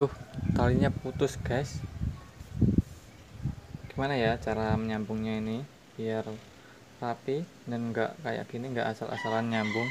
Tuh, talinya putus, guys. Gimana ya cara menyambungnya ini biar rapi dan enggak kayak gini enggak asal-asalan nyambung.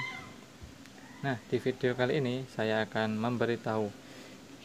Nah, di video kali ini saya akan memberitahu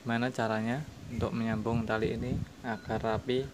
gimana caranya untuk menyambung tali ini agar rapi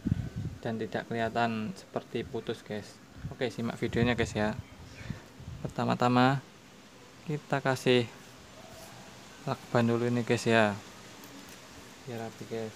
dan tidak kelihatan seperti putus, guys. Oke, simak videonya, guys ya. Pertama-tama kita kasih lakban dulu ini, guys ya biar rapi guys.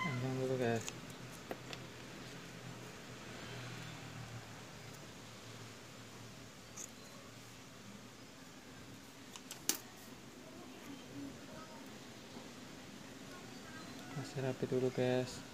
Panjang dulu guys. Masih rapi dulu guys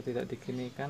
kalau tidak diginikan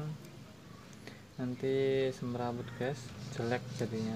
nanti semrawut guys jelek jadinya.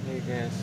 Ini guys.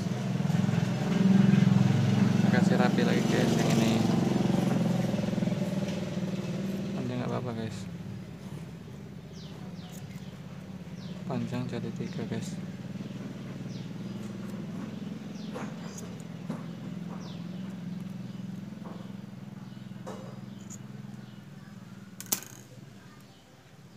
Kasih rapi lagi guys yang ini. Panjang nggak apa-apa guys. Panjang jadi tiga guys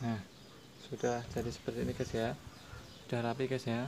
Nah, sudah jadi seperti ini guys ya. Sudah rapi guys ya.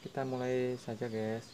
Kita mulai saja guys.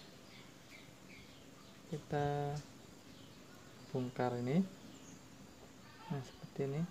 Kita bongkar ini. Nah, seperti ini.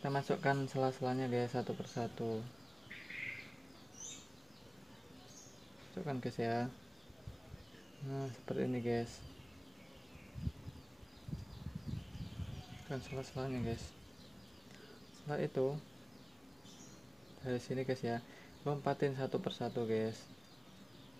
Kita masukkan sela-selanya guys satu persatu. Masukkan guys ya. Nah, seperti ini guys. Kan sela-selanya guys setelah itu dari sini guys ya. Lompatin satu persatu guys.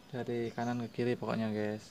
Dari kanan ke kiri pokoknya guys.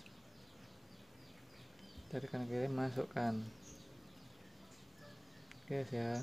Dari kanan ke kiri masukkan guys ya.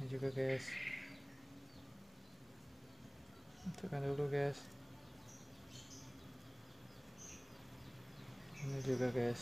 Ini juga guys. Masukkan dulu guys. Ini juga guys.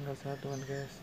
Enggak satuan guys.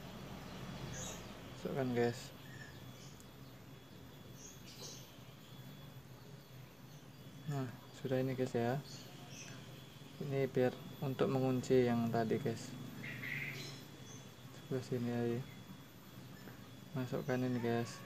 Masukkan guys nah sudah ini guys ya. Ini biar untuk mengunci yang tadi guys. Sebelah sini aja. Masukkan ini guys.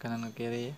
Kanan ke kiri.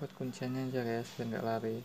Buat kunciannya aja guys biar nggak lari.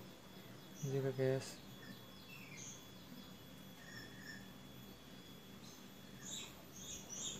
Ini juga guys.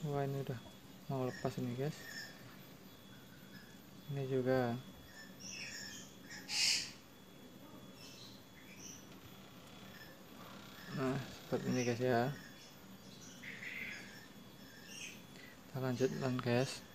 Wah ini udah mau lepas ini guys ini juga. Nah seperti ini guys ya. Kita lanjut guys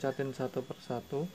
loncatin satu persatu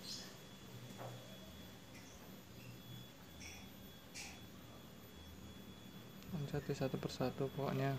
loncatin satu persatu pokoknya.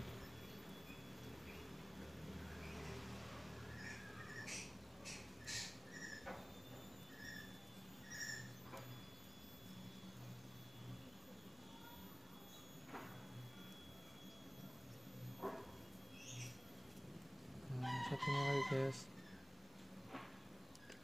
Nah, satunya lagi guys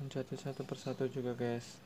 menjadi satu persatu juga guys.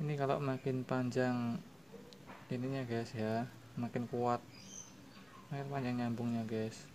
Ini kalau makin panjang ininya guys ya. Makin kuat. Makin panjang nyambungnya guys.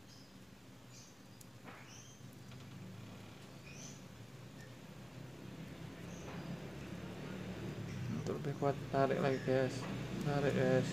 Untuk lebih kuat tarik lagi guys. Tarik guys.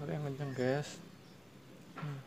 Tarik yang kencang guys. Hmm.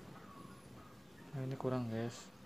nah, ini kurang guys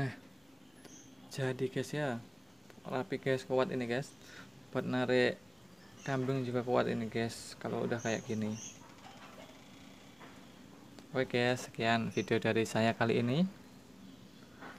nah jadi guys ya rapi guys kuat ini guys. Buat narik kambing juga kuat ini guys kalau udah kayak gini. Oke guys sekian video dari saya kali ini.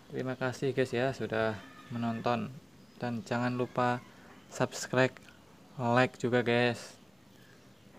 Terima kasih guys ya sudah menonton. Dan jangan lupa subscribe like juga guys.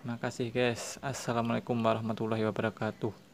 Terima kasih guys. Assalamualaikum warahmatullahi wabarakatuh